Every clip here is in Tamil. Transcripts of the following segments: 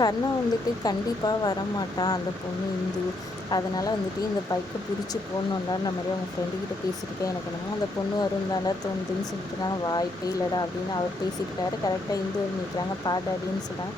கர்ணா வந்துட்டு கண்டிப்பாக வரமாட்டான் அந்த பொண்ணு இந்து. அதனால் வந்துட்டு இந்த பைக்கை பிரித்து போடணுண்டான்ற மாதிரி அவங்க ஃப்ரெண்டுக்கிட்ட பேசிக்கிட்டே எனக்கு என்னமோ அந்த பொண்ணு வரும் தாண்டா தோணுதுன்னு சொல்லிட்டு நான் வாய்ப்பே இல்லைடா அப்படின்னு அவர் பேசிக்கிட்டாரு. கரெக்டாக இந்து நிற்கிறாங்க பாடாடின்னு சொல்கிறாங்க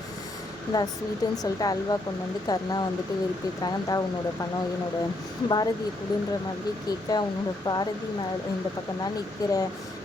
இந்த ஸ்வீட்டுன்னு சொல்லிட்டு அல்வா கொண்டு வந்து கருணா வந்துட்டு விருப்பிக்கிறாங்க தான் உன்னோட பணம் என்னோட பாரதி எப்படின்ற மாதிரி கேட்க உன்னோட பாரதி மேலே இந்த பக்கம் தான் நிற்கிற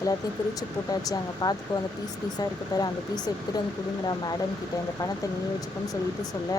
எல்லாத்தையும் பிரித்து போட்டாச்சு. அங்கே பார்த்துக்கோ அந்த பீஸ் பீஸாக இருக்க பாரு. அந்த பீஸ் எடுத்துகிட்டு வந்து கொடுங்கடா மேடம் கிட்டே. இந்த பணத்தை நீ வச்சுக்கோன்னு சொல்லிட்டு சொல்ல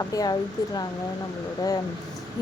அப்படியே அழுதுடுறாங்க நம்மளோட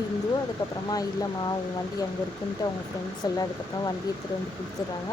இந்து அதுக்கப்புறமா இல்லைம்மா அவங்க வண்டி அங்கே இருக்குன்ட்டு அவங்க ஃப்ரெண்ட்ஸ் எல்லாம் அதுக்கப்புறம் வண்டி எடுத்துகிட்டு வந்து கொடுத்துட்றாங்க.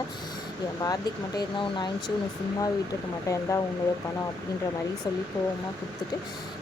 என் பாரதிக்கு மட்டும் எதுனா ஒன்று ஆயிடுச்சு ஒன்று சும்மா விட்டுருக்க மாட்டேன் இருந்தால் உன்னோட பணம் அப்படின்ற மாதிரி சொல்லி கோவமாக கொடுத்துட்டு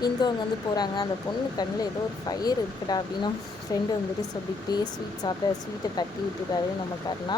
இந்து அங்கே வந்து போகிறாங்க அந்த பொண்ணு கண்ணில் ஏதோ ஒரு ஃபயர் இருக்குடா அப்படின்னு ஃப்ரெண்டு வந்துட்டு சொல்லிக்கிட்டே ஸ்வீட் சாப்பிட்ட ஸ்வீட்டை தட்டி விட்டுருக்காரு நம்ம கருணா.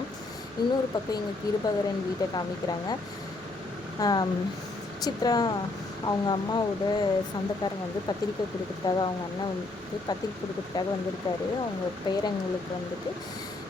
இன்னொரு பக்கம் எங்கள் கிருபகரன் வீட்டை காமிக்கிறாங்க. சித்ரா அவங்க அம்மாவோட சொந்தக்காரங்க வந்து பத்திரிக்கை கொடுக்கறதுக்காக அவங்க அண்ணன் வந்துட்டு பத்திரிக்கை கொடுக்கறதுக்காக வந்திருக்காரு. அவங்க பேரங்களுக்கு வந்துட்டு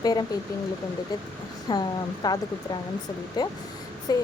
பேரன் பேத்திங்களுக்கு வந்துட்டு காது குத்துறாங்கன்னு சொல்லிட்டு சே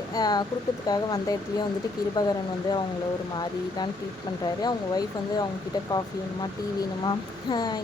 கொடுக்கறதுக்காக வந்த இடத்துலையும் வந்துட்டு கிருபகரன் வந்து அவங்கள ஒரு மாதிரி தான் ட்ரீட் பண்ணுறாரு அவங்க ஒய்ஃப் வந்து அவங்கக்கிட்ட காஃபி வேணுமா டீ வேணுமா?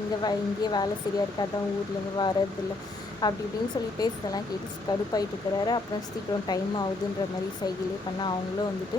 இங்கே வ இங்கேயே வேலை சரியாக இருக்காதான் ஊர்லேருந்து வரதில்லை அப்படி இப்படின்னு சொல்லி பேசுறதெல்லாம் கேட்டு கடுப்பாயிட்டு இருக்கிறாரு. அப்புறம் சீக்கிரம் டைம் ஆகுதுன்ற மாதிரி சைக்கிளே பண்ண அவங்களும் வந்துட்டு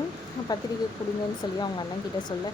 பத்திரிக்கை கொடுங்கன்னு சொல்லி அவங்க அண்ணன் கிட்ட சொல்ல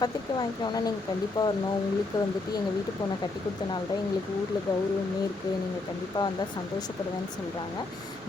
பத்திரிக்கை வாங்கிக்கணுன்னா நீங்கள் கண்டிப்பாக வரணும். உங்களுக்கு வந்துட்டு எங்கள் வீட்டு பொண்ணை கட்டி கொடுத்தனால தான் எங்களுக்கு ஊரில் கௌரவமே இருக்குது நீங்கள் கண்டிப்பாக வந்தால் சந்தோஷப்படுவேன்னு சொல்கிறாங்க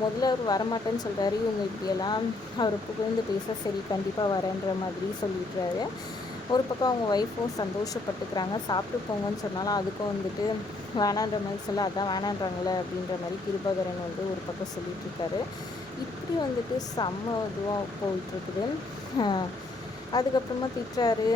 முதல்ல அவர் வரமாட்டேன்னு சொல்கிறாரு இவங்க இப்படியெல்லாம் அவர் புகழ்ந்து பேச சரி கண்டிப்பாக வரேன்ற மாதிரி சொல்லிடுறாரு. ஒரு பக்கம் அவங்க ஒய்ஃபும் சந்தோஷப்பட்டுக்கிறாங்க. சாப்பிட்டு போங்கன்னு சொன்னாலும் அதுக்கும் வந்துட்டு வேணான்ற மாதிரி சொல்ல அதான் வேணான்றாங்களே அப்படின்ற மாதிரி கிருபாகரன் வந்து ஒரு பக்கம் சொல்லிகிட்ருக்காரு இப்படி வந்துட்டு செம்ம இதுவாக போயிட்டுருக்குது அதுக்கப்புறமா திட்டுறாரு.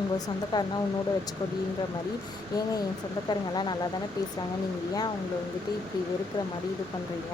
உங்கள் சொந்தக்காரனா உன்னோட வச்சுக்கொடின்ற மாதிரி. ஏங்க என் சொந்தக்காரங்கெல்லாம் நல்லா தானே பேசுகிறாங்க நீங்கள் ஏன் அவங்கள வந்துட்டு இப்படி வெறுக்கிற மாதிரி இது பண்ணுறீங்க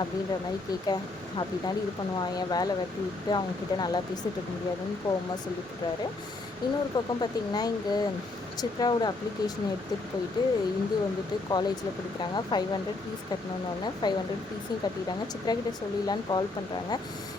அப்படின்ற மாதிரி கேட்க அப்படின்னாலும் இது பண்ணுவான். என் வேலை வெட்டி விட்டு அவங்கக்கிட்ட நல்லா பேசிகிட்டு இருக்க முடியாதுன்னு கோபமாக சொல்லிட்டுறாரு இன்னொரு பக்கம் பார்த்திங்கன்னா இங்கே சித்ராவோட அப்ளிகேஷன் எடுத்துகிட்டு போயிட்டு இந்து வந்துட்டு காலேஜில் கொடுக்குறாங்க ஃபைவ் ஹண்ட்ரட் ஃபீஸ் கட்டணுன்னு ஃபைவ் ஹண்ட்ரட் ஃபீஸையும் கட்டிடுறாங்க. சித்ரா கிட்ட சொல்லிடலான்னு கால் பண்ணுறாங்க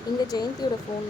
இங்கே ஜெயந்தியோட ஃபோன்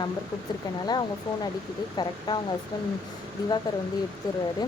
நம்பர் கொடுத்துருக்கனால அவங்க ஃபோன் அடிக்குது. கரெக்டாக அவங்க ஹஸ்பண்ட் திவாகர் வந்து எடுத்துடுறாரு.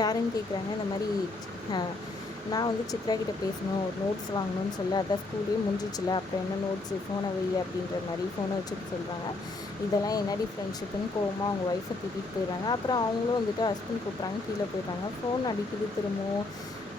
யாருன்னு கேட்குறாங்க இந்த மாதிரி நான் வந்து சித்ரா கிட்டே பேசணும் ஒரு நோட்ஸ் வாங்கணும்னு சொல்ல அதான் ஸ்கூலே முடிஞ்சிச்சுல அப்புறம் என்ன நோட்ஸு ஃபோனை வை அப்படின்ற மாதிரி ஃபோனை வச்சுட்டு சொல்கிறாங்க இதெல்லாம் என்னடி ஃப்ரெண்ட்ஷிப்புன்னு கோவமாக அவங்க ஒய்ஃபை திட்டிகிட்டு போயிடுறாங்க. அப்புறம் அவங்களும் வந்துட்டு ஹஸ்பண்ட் கூப்பிட்றாங்க கீழே போயிடுறாங்க. ஃபோன் அடிக்கடி திரும்பவும்.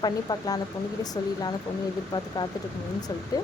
பண்ணி பார்க்கலாம் அந்த பொண்ணுக்கிட்ட சொல்லிடலாம் அந்த பொண்ணு எதிர்பார்த்து காத்துட்டு சொல்லிட்டு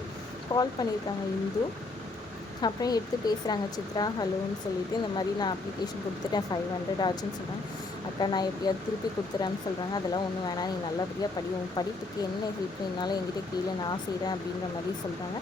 கால் பண்ணியிருக்காங்க இந்து. அப்புறம் எடுத்து பேசுகிறாங்க சித்ரா ஹலோன்னு சொல்லிவிட்டு இந்த மாதிரி நான் அப்ளிகேஷன் கொடுத்துட்டேன் ஃபைவ் ஹண்ட்ரட் ஆச்சுன்னு சொல்கிறேன் அக்கா நான் எப்படியாவது திருப்பி கொடுத்துறேன்னு சொல்கிறாங்க அதெல்லாம் ஒன்றும் வேணாம். நீ நல்லபடியாக படி. உன் படிப்புக்கு என்ன ஹெல்ப் என்னால் என்கிட்ட கீழே நான் செய்கிறேன் அப்படின்ற மாதிரி சொல்கிறாங்க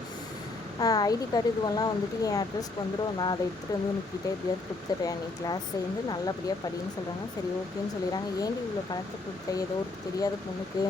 ஐடி கார்டு இதுவெல்லாம் வந்துட்டு என் அட்ரஸ்க்கு வந்துடும் நான் அதை எடுத்துகிட்டு வந்து உனக்கிட்ட எப்படியாவது கொடுத்துட்றேன். நீ கிளாஸ் சேர்ந்து நல்லபடியாக படின்னு சொல்கிறாங்க சரி ஓகேன்னு சொல்லிடுறாங்க. ஏன்டி இவ்வளோ பணத்தை கொடுத்த? ஏதோ ஒரு தெரியாத பொண்ணுக்கு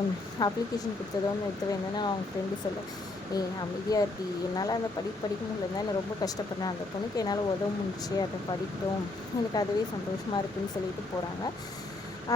அப்ளிகேஷன் கொடுத்ததோன்னு எடுத்து வேணும்னு அவங்க ஃப்ரெண்டு சொல்ல நீ அமைதியாக இருப்பி என்னால் அந்த படிப்பு படிக்க முடியலன்னா நான் ரொம்ப கஷ்டப்படுறேன். அந்த பொண்ணுக்கு என்னால் உதவ முடிச்சு அதை படிக்கட்டும் எனக்கு அதுவே சந்தோஷமாக இருக்குதுன்னு சொல்லிட்டு போகிறாங்க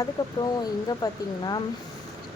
அதுக்கப்புறம் இங்கே பார்த்தீங்கன்னா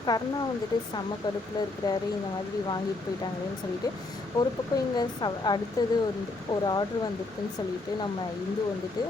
கர்ணா வந்துட்டு செம்ம கடுப்பில் இருக்கிறாரு இந்த மாதிரி வாங்கிட்டு போயிட்டாங்களேன்னு சொல்லிட்டு ஒரு பக்கம் இங்கே ச அடுத்தது வந்து ஒரு ஆர்டர் வந்துருக்குன்னு சொல்லிட்டு நம்ம இந்து வந்துட்டு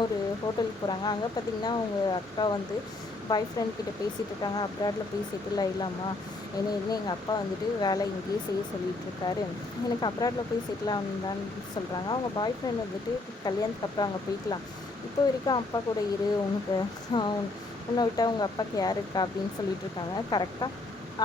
ஒரு ஹோட்டலுக்கு போகிறாங்க அங்கே பார்த்திங்கன்னா அவங்க அக்கா வந்து பாய் ஃப்ரெண்ட் கிட்ட பேசிகிட்டு இருக்காங்க. அப்ராடில் போய் லைலாமா ஆகிடலாமா என்ன என்ன எங்கள் அப்பா வந்துட்டு வேலை இங்கேயே செய்ய சொல்லிகிட்ருக்காரு எனக்கு அப்ராடில் போய் செட்டில் சொல்கிறாங்க அவங்க பாய் ஃப்ரெண்ட் வந்துட்டு கல்யாணத்துக்கு அப்புறம் அங்கே போய்க்கலாம். இப்போ வரைக்கும் அப்பா கூட இரு உனக்கு உன்னை விட்டால் உங்கள் அப்பாவுக்கு யார் இருக்கா அப்படின்னு சொல்லிட்டு இருக்காங்க. கரெக்டாக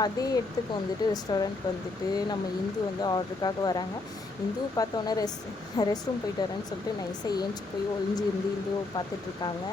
அதே இடத்துக்கு வந்துட்டு ரெஸ்டாரண்ட் வந்துட்டு நம்ம இந்து வந்து ஆர்டருக்காக வராங்க. இந்துவை பார்த்தோன்னே ரெஸ்ட் ரெஸ்ட் ரூம் போயிட்டு வரேன்னு சொல்லிட்டு நைஸாக ஏஞ்சி போய் ஒழிஞ்சு இருந்து இந்துவை பார்த்துட்ருக்காங்க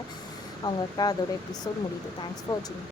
அவங்க அக்கா அதோட எபிசோட் முடியுது. தேங்க்ஸ் ஃபார் வாட்சிங்